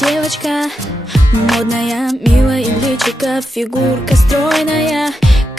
Девочка модная, милая личика, фигурка стройная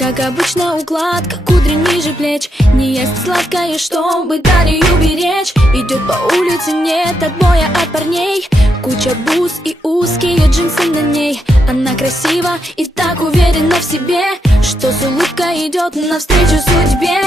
Как обычно укладка, кудри ниже плеч. Не ест сладкое, чтобы талию беречь. Идет по улице, нет отбоя от парней. Куча бус и узкие джинсы на ней. Она красива и так уверена в себе Что с улыбкой идет навстречу судьбе.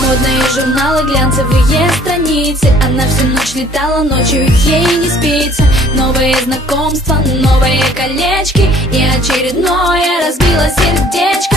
Модные журналы, глянцевые страницы. Она всю ночь летала, ночью ей не спится. Новые знакомства, новые колечки. И очередное разбило сердечко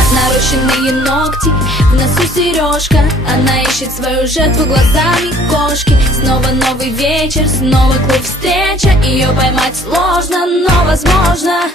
Нарощенные ногти, в носу сережка Она ищет свою жертву глазами кошки. Снова новый вечер, снова клуб встреча. Ее поймать сложно, но возможно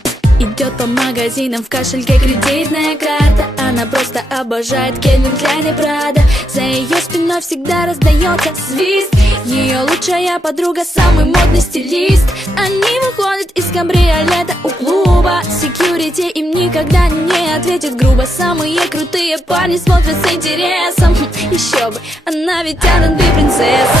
Идет по магазинам, в кошельке кредитная карта. Она просто обожает Кельвин Кляйн и Прада. За ее спиной всегда раздается свист. Ее лучшая подруга, самый модный стилист. Они выходят из кабриолета у клуба. Секьюрити им никогда не ответит грубо. Самые крутые парни смотрят с интересом. Еще бы, она ведь R&B принцесса.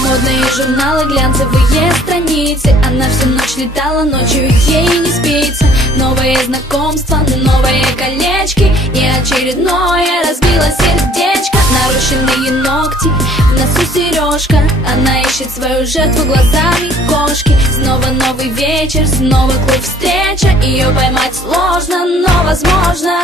Модные журналы, глянцевые страницы. Она всю ночь летала, ночью ей не спится Новые знакомства, новые колечки И очередное разбило сердечко. Нарушенные ногти, в носу сережка. Она ищет свою жертву глазами кошки. Снова новый вечер, снова клуб встреча. Ее поймать сложно, но возможно.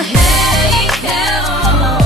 Hey, hey,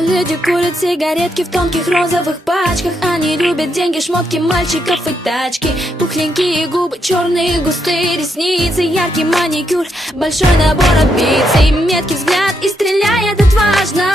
Люди курят сигаретки в тонких розовых пачках. Они любят деньги, шмотки мальчиков и тачки. Пухленькие губы, черные густые ресницы Яркий маникюр, большой набор амбиций. Меткий взгляд и стреляет отважно.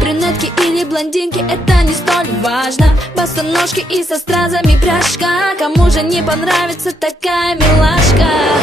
Брюнетки или блондинки, это не столь важно. Босоножки и со стразами пряжка. Кому же не понравится такая милашка?